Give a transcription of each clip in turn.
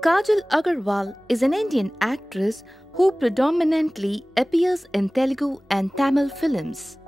Kajal Agarwal is an Indian actress who predominantly appears in Telugu and Tamil films.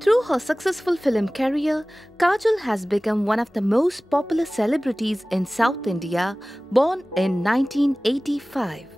Through her successful film career, Kajal has become one of the most popular celebrities in South India, born in 1985.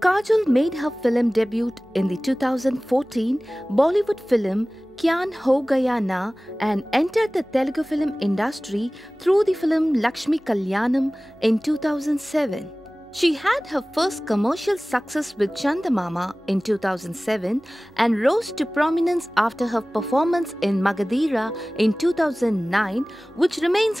Kajal made her film debut in the 2014 Bollywood film Kyun Ho Gaya Na and entered the Telugu film industry through the film Lakshmi Kalyanam in 2007. She had her first commercial success with Chandamama in 2007 and rose to prominence after her performance in Magadheera in 2009, which remains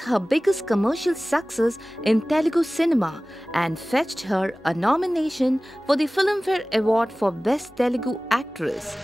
her biggest commercial success in Telugu cinema and fetched her a nomination for the Filmfare Award for Best Telugu Actress.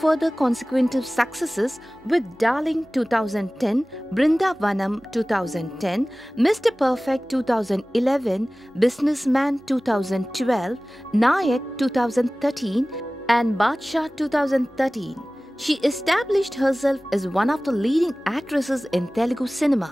Further consecutive successes with Darling 2010, Brindavanam 2010, Mr. Perfect 2011, Businessman 2012, Nayak 2013, and Badshah 2013, she established herself as one of the leading actresses in Telugu cinema.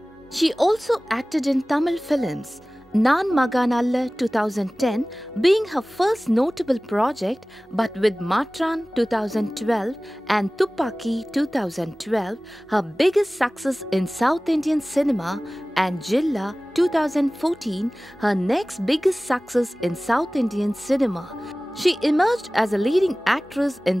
She also acted in Tamil films. Naan Mahaan Alla 2010 being her first notable project, but with Matran 2012 and Thuppakki 2012, her biggest success in South Indian cinema, and Jilla 2014, her next biggest success in South Indian cinema. She emerged as a leading actress in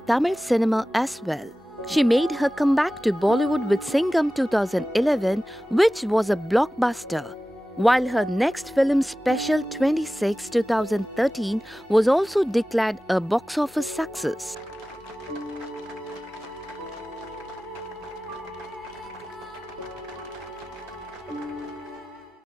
Tamil cinema as well. She made her comeback to Bollywood with Singham 2011, which was a blockbuster. While her next film Special 26 2013 was also declared a box office success.